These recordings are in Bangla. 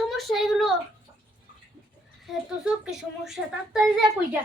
সমস্যা এগুলো? এত চোখকে সমস্যা, তাড়াতাড়ি যা কই যা।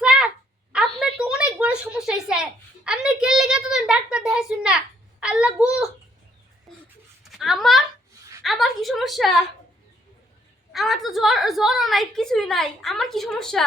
স্যার আপনার তো অনেক বড় সমস্যা হয়েছে আপনি কে লেগে তো ডাক্তার দেখাইছেন না? আল্লাহ গো। আমার আমার কি সমস্যা? আমার তো জ্বর, জ্বরও নাই, কিছুই নাই। আমার কি সমস্যা?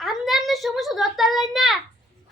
আপনি আপনার সমস্যা ধরতে না।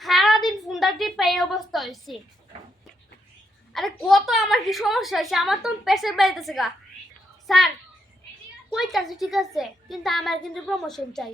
সারাদিন ফোনটা টিপে এই অবস্থা হয়েছে আরে কত আমার কি সমস্যা? হয়েছে আমার তো পেশের বেড়াইতেছে গা। স্যার কইতাছে ঠিক আছে? কিন্তু আমার কিন্তু প্রমোশন চাই।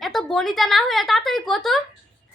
এত বনিতা না হয়ে তাড়াতাড়ি কত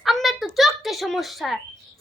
আপনার তো চোখকে সমস্যা।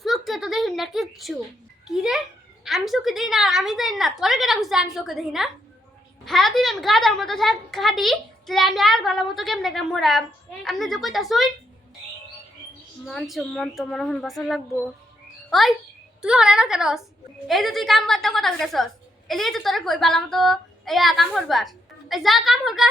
চোখকে তো দেখুন না কিচ্ছু। কি রে? আমি চোখে দেখি না আমি জানি না। তোরে কেটা খুঁজছে আমি চোখে দেখি না? সারাদিন আমি গাদার মতো খাটি তাহলে আমি আর ভালো মতো কেমনে কাম মরাম আপনি যে কইতাছুন? মানছ মন তো মনে হন বাসা লাগবো। ওই তুই হলে না কেনস এই যে তুই কাম করতে কথা কইতেছস। এই যে তোরে কই বালা তো এই কাম করবার এই যা কাম করগা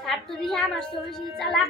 স্যার তুই আমার সমস্যা চালাক।